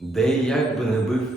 Де і як би не бив,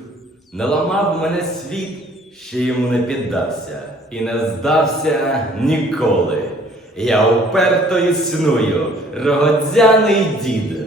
не ламав мене світ, ще йому не піддався, і не здався ніколи. Я уперто існую, рогодзяний дід,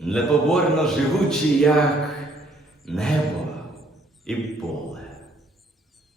непоборно живучий, як небо і поле.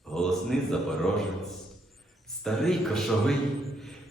Голосний запорожець, старий кошовий,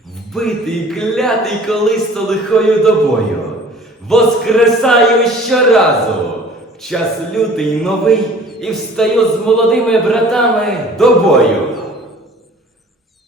вбитий, клятий колись лихою добою, воскресаю щоразу, час лютий новий, і встаю з молодими братами до бою.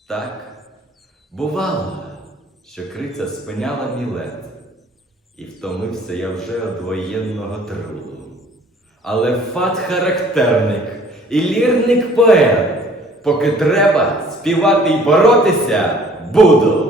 Так, бувало, що криця спиняла мій лед, і втомився я вже од воєнного трулу. Але фат характерник і лірник поет. Поки треба співати й боротися, буду.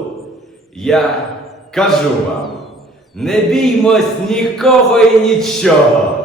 Я кажу вам, не біймось нікого і нічого.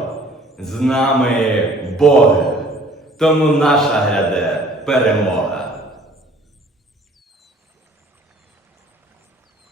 З нами Бог, тому наша гряде перемога.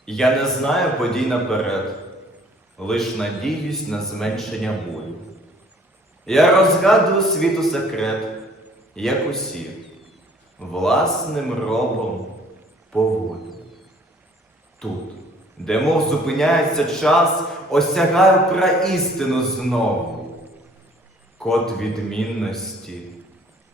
Я не знаю подій наперед, лиш надіюсь на зменшення болю. Я розгадую світу секрет, як усі, власним робом поволі. Тут, де мов зупиняється час, осягаю праістину знову. Код відмінності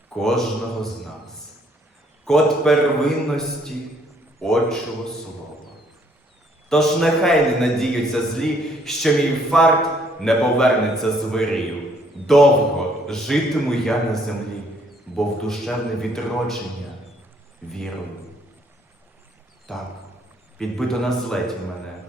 кожного з нас, код первинності Отчого Слова. Тож нехай не надіються злі, що мій фарт не повернеться з вирію. Довго житиму я на землі, бо в душевне відродження вірую. Так, підбито на злеті мене,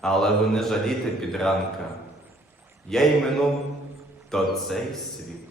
але ви не жаліте підранка. Я й минув, то цей світ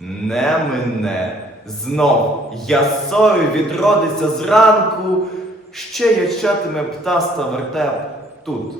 не мине. Знов ясою відродиться зранку, ще ячатиме птаста вертеп тут,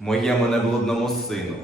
моєму неблудному сину.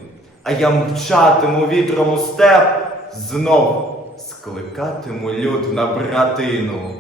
А я мчатиму вітром у степ, знов скликатиму люд на братину.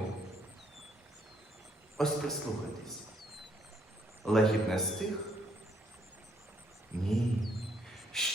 Ось прислухайтесь. Легіт не стих? Ні.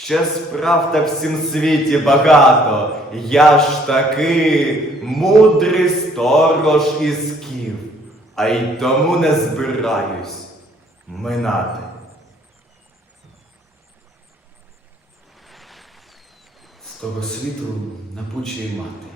Ще справ та всім світі багато. Я ж таки мудрий сторож із ків, а й тому не збираюсь минати. З того світу напучує мати.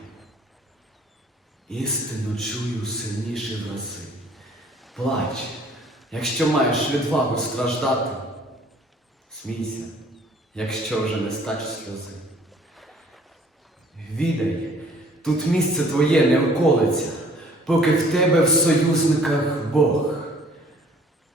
Істину чую сильніше в рази. Плач, якщо маєш відвагу страждати. Смійся, якщо вже не стач сльози. Відай, тут місце твоє не околиця, поки в тебе в союзниках Бог.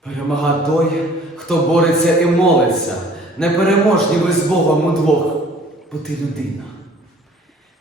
Перемага той, хто бореться і молиться, непереможні ви з Богом удвох, бо ти людина.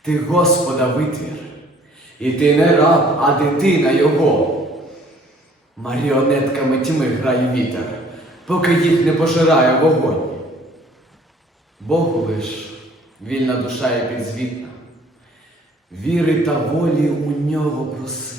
Ти Господа витвір, і ти не раб, а дитина Його. Маріонетками тьми грає вітер, поки їх не пожирає вогонь. Богу лиш вільна душа і підзвітна. Віри та волі у нього проси.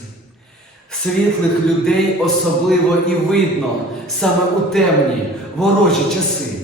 Світлих людей особливо і видно саме у темні ворожі часи.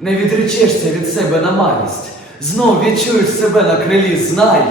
Не відречешся від себе на малість, знов відчуєш себе на крилі, знай,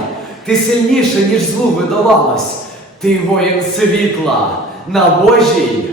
ти сильніше, ніж злу видавалось, ти воїн світла на Божій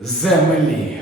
землі.